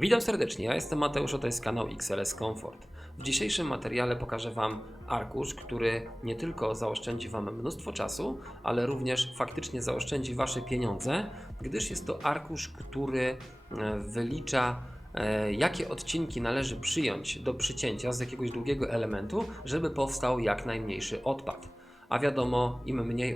Witam serdecznie, ja jestem Mateusz, a to jest kanał XLS Comfort. W dzisiejszym materiale pokażę Wam arkusz, który nie tylko zaoszczędzi Wam mnóstwo czasu, ale również faktycznie zaoszczędzi Wasze pieniądze, gdyż jest to arkusz, który e, wylicza e, jakie odcinki należy przyjąć do przycięcia z jakiegoś długiego elementu, żeby powstał jak najmniejszy odpad. A wiadomo, im mniej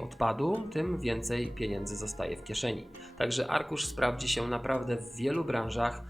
odpadu, tym więcej pieniędzy zostaje w kieszeni. Także arkusz sprawdzi się naprawdę w wielu branżach,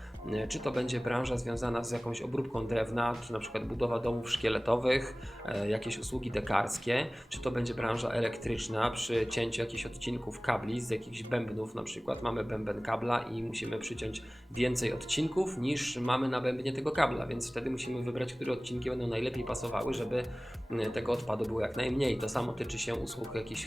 czy to będzie branża związana z jakąś obróbką drewna, czy na przykład budowa domów szkieletowych, e, jakieś usługi dekarskie, czy to będzie branża elektryczna przy cięciu jakichś odcinków kabli z jakichś bębnów, na przykład mamy bęben kabla i musimy przyciąć więcej odcinków niż mamy na bębnie tego kabla, więc wtedy musimy wybrać, które odcinki będą najlepiej pasowały, żeby e, tego odpadu było jak najmniej. To samo tyczy się usług jakichś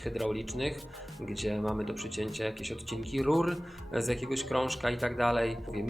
hydraulicznych, gdzie mamy do przycięcia jakieś odcinki rur e, z jakiegoś krążka i tak dalej. Mówię,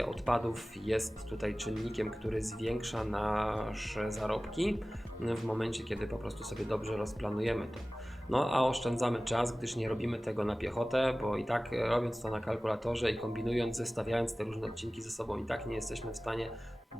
odpadów jest tutaj czynnikiem, który zwiększa nasze zarobki w momencie, kiedy po prostu sobie dobrze rozplanujemy to. No a oszczędzamy czas, gdyż nie robimy tego na piechotę, bo i tak e, robiąc to na kalkulatorze i kombinując, zestawiając te różne odcinki ze sobą, i tak nie jesteśmy w stanie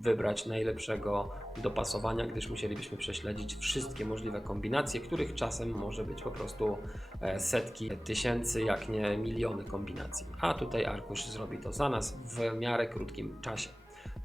wybrać najlepszego dopasowania, gdyż musielibyśmy prześledzić wszystkie możliwe kombinacje, których czasem może być po prostu e, setki tysięcy, jak nie miliony kombinacji. A tutaj arkusz zrobi to za nas w miarę krótkim czasie.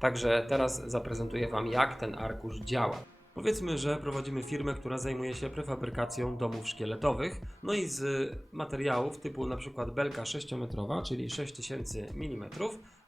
Także teraz zaprezentuję Wam, jak ten arkusz działa. Powiedzmy, że prowadzimy firmę, która zajmuje się prefabrykacją domów szkieletowych, no i z materiałów typu na przykład belka 6-metrowa, czyli 6000 mm,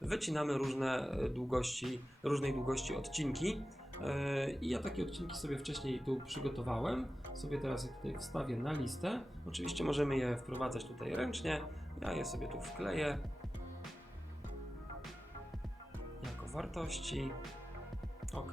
wycinamy różne e, długości, różnej długości odcinki. E, I ja takie odcinki sobie wcześniej tu przygotowałem. Sobie teraz je tutaj wstawię na listę. Oczywiście możemy je wprowadzać tutaj ręcznie. Ja je sobie tu wkleję jako wartości. Ok.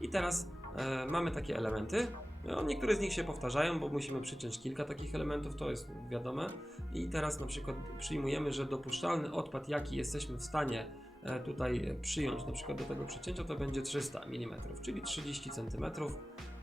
I teraz e, mamy takie elementy. No, niektóre z nich się powtarzają, bo musimy przyciąć kilka takich elementów, to jest wiadome. I teraz na przykład przyjmujemy, że dopuszczalny odpad, jaki jesteśmy w stanie e, tutaj przyjąć, na przykład do tego przycięcia, to będzie 300 mm, czyli 30 cm.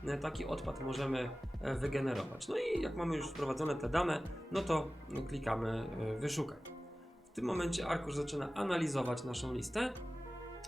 E, Taki odpad możemy e, wygenerować. No i jak mamy już wprowadzone te dane, no to klikamy wyszukaj. W tym momencie arkusz zaczyna analizować naszą listę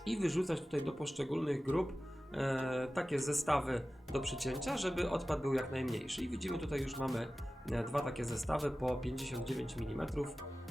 i wyrzucać tutaj do poszczególnych grup takie zestawy do przycięcia, żeby odpad był jak najmniejszy. I widzimy tutaj już mamy e, dwa takie zestawy po 59 mm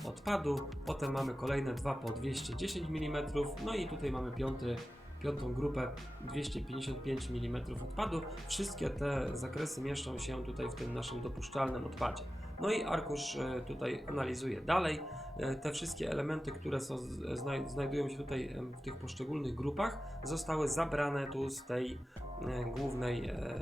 odpadu, potem mamy kolejne dwa po 210 mm, no i tutaj mamy piąty, piątą grupę 255 mm odpadu. Wszystkie te zakresy mieszczą się tutaj w tym naszym dopuszczalnym odpadzie. No i arkusz e, tutaj analizuje dalej. E, Te wszystkie elementy, które są, znaj- znajdują się tutaj w tych poszczególnych grupach, zostały zabrane tu z tej e, głównej e,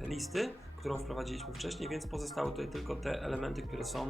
listy, którą wprowadziliśmy wcześniej, więc pozostały tutaj tylko te elementy, które są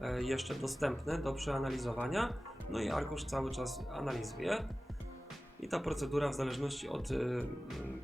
e, jeszcze dostępne do przeanalizowania. No i arkusz cały czas analizuje. I ta procedura, w zależności od y, y,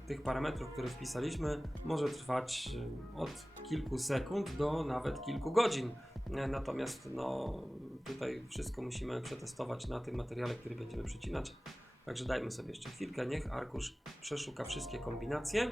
tych parametrów, które wpisaliśmy, może trwać y, od kilku sekund do nawet kilku godzin. E, Natomiast no, tutaj wszystko musimy przetestować na tym materiale, który będziemy przecinać. Także dajmy sobie jeszcze chwilkę, niech arkusz przeszuka wszystkie kombinacje.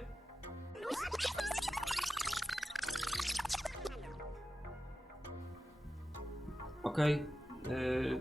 Ok,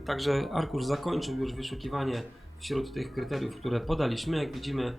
także arkusz zakończył już wyszukiwanie wśród tych kryteriów, które podaliśmy. Jak widzimy,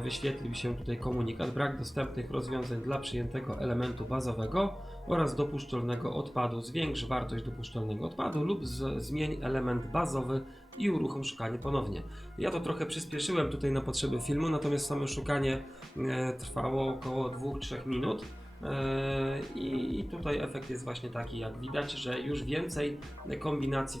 wyświetlił się tutaj komunikat brak dostępnych rozwiązań dla przyjętego elementu bazowego oraz dopuszczalnego odpadu. Zwiększ wartość dopuszczalnego odpadu lub z, zmień element bazowy i uruchom szukanie ponownie. Ja to trochę przyspieszyłem tutaj na potrzeby filmu, natomiast samo szukanie e, trwało około 2-3 minut. E, I tutaj efekt jest właśnie taki, jak widać, że już więcej kombinacji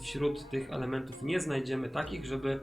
wśród tych elementów nie znajdziemy takich, żeby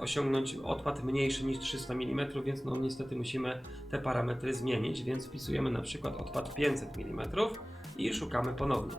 osiągnąć odpad mniejszy niż 300 mm, więc no niestety musimy te parametry zmienić, więc wpisujemy na przykład odpad 500 mm i szukamy ponownie.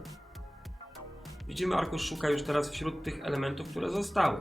Widzimy, arkusz szuka już teraz wśród tych elementów, które zostały.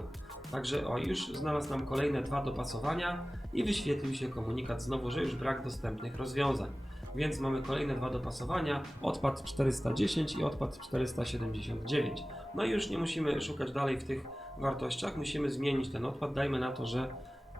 Także o, już znalazł nam kolejne dwa dopasowania i wyświetlił się komunikat znowu, że już brak dostępnych rozwiązań. Więc mamy kolejne dwa dopasowania, odpad 410 i odpad 479. No i już nie musimy szukać dalej w tych wartościach, musimy zmienić ten odpad. Dajmy na to, że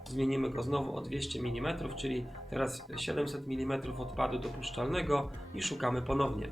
zmienimy go znowu o 200 mm, czyli teraz 700 mm odpadu dopuszczalnego i szukamy ponownie.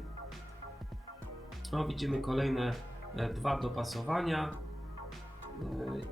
No, widzimy kolejne e, dwa dopasowania.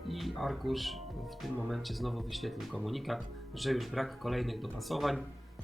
i arkusz w tym momencie znowu wyświetlił komunikat, że już brak kolejnych dopasowań,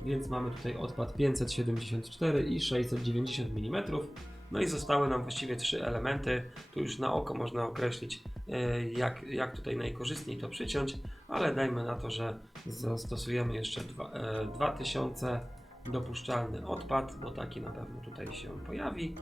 więc mamy tutaj odpad 574 i 690 mm. No i zostały nam właściwie trzy elementy. Tu już na oko można określić, e, jak, jak tutaj najkorzystniej to przyciąć, ale dajmy na to, że zastosujemy jeszcze dwa, e, 2000 dopuszczalny odpad, bo taki na pewno tutaj się pojawi.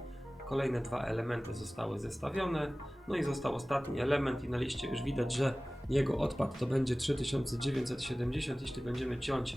Kolejne dwa elementy zostały zestawione. No i został ostatni element i na liście już widać, że jego odpad to będzie 3970, jeśli będziemy ciąć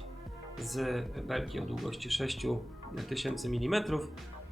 z belki o długości 6000 mm,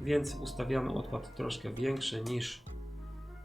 więc ustawiamy odpad troszkę większy niż,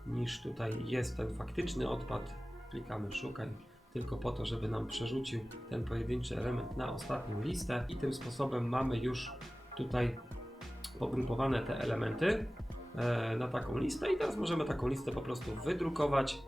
niż tutaj jest ten faktyczny odpad. Klikamy szukaj tylko po to, żeby nam przerzucił ten pojedynczy element na ostatnią listę i tym sposobem mamy już tutaj pogrupowane te elementy e, na taką listę i teraz możemy taką listę po prostu wydrukować.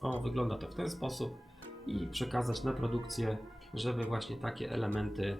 O, wygląda to w ten sposób i przekazać na produkcję, żeby właśnie takie elementy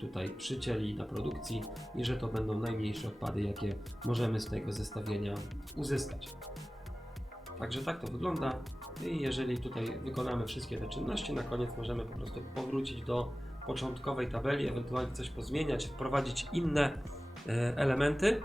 tutaj przycięli na produkcji i że to będą najmniejsze odpady, jakie możemy z tego zestawienia uzyskać. Także tak to wygląda i jeżeli tutaj wykonamy wszystkie te czynności, na koniec możemy po prostu powrócić do początkowej tabeli, ewentualnie coś pozmieniać, wprowadzić inne e, elementy.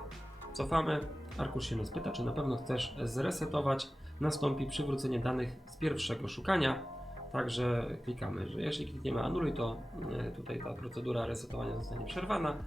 Cofamy, arkusz się nas pyta, czy na pewno chcesz zresetować. Nastąpi przywrócenie danych z pierwszego szukania. Także klikamy, że jeśli klikniemy anuluj, to e, tutaj ta procedura resetowania zostanie przerwana,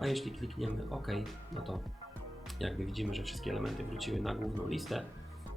a jeśli klikniemy OK, no to jakby widzimy, że wszystkie elementy wróciły na główną listę.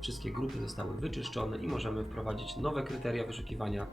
Wszystkie grupy zostały wyczyszczone i możemy wprowadzić nowe kryteria wyszukiwania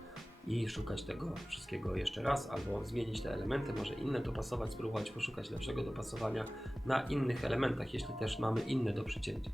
i szukać tego wszystkiego jeszcze raz, albo zmienić te elementy, może inne dopasować, spróbować poszukać lepszego dopasowania na innych elementach, jeśli też mamy inne do przycięcia.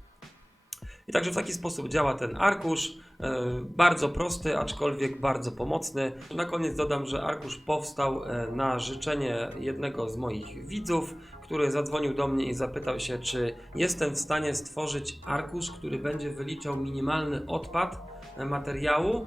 I także w taki sposób działa ten arkusz. E, Bardzo prosty, aczkolwiek bardzo pomocny. Na koniec dodam, że arkusz powstał e, na życzenie jednego z moich widzów, który zadzwonił do mnie i zapytał się, czy jestem w stanie stworzyć arkusz, który będzie wyliczał minimalny odpad e, materiału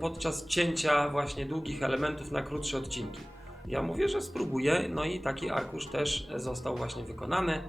podczas cięcia właśnie długich elementów na krótsze odcinki. Ja mówię, że spróbuję, no i taki arkusz też został właśnie wykonany.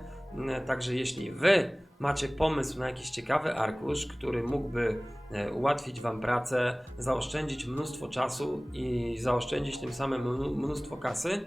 Także jeśli Wy macie pomysł na jakiś ciekawy arkusz, który mógłby e, ułatwić Wam pracę, zaoszczędzić mnóstwo czasu i zaoszczędzić tym samym mnóstwo kasy,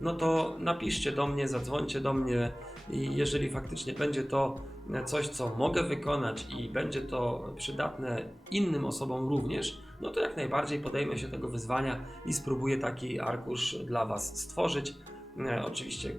no to napiszcie do mnie, zadzwońcie do mnie i jeżeli faktycznie będzie to coś, co mogę wykonać i będzie to przydatne innym osobom również, no to jak najbardziej podejmę się tego wyzwania i spróbuję taki arkusz dla Was stworzyć. E, Oczywiście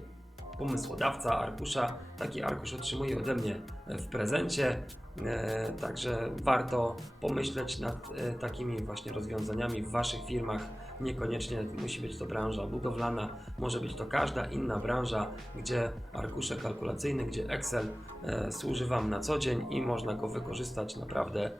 pomysłodawca arkusza taki arkusz otrzymuje ode mnie w prezencie. E, Także warto pomyśleć nad e, takimi właśnie rozwiązaniami w Waszych firmach. Niekoniecznie musi być to branża budowlana, może być to każda inna branża, gdzie arkusze kalkulacyjne, gdzie Excel e, służy Wam na co dzień i można go wykorzystać naprawdę e,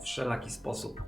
w wszelaki sposób.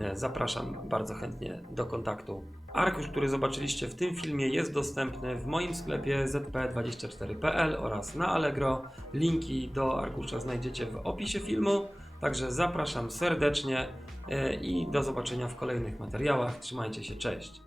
E, Zapraszam bardzo chętnie do kontaktu. Arkusz, który zobaczyliście w tym filmie, jest dostępny w moim sklepie zp24.pl oraz na Allegro. Linki do arkusza znajdziecie w opisie filmu. Także zapraszam serdecznie e, i do zobaczenia w kolejnych materiałach. Trzymajcie się, cześć.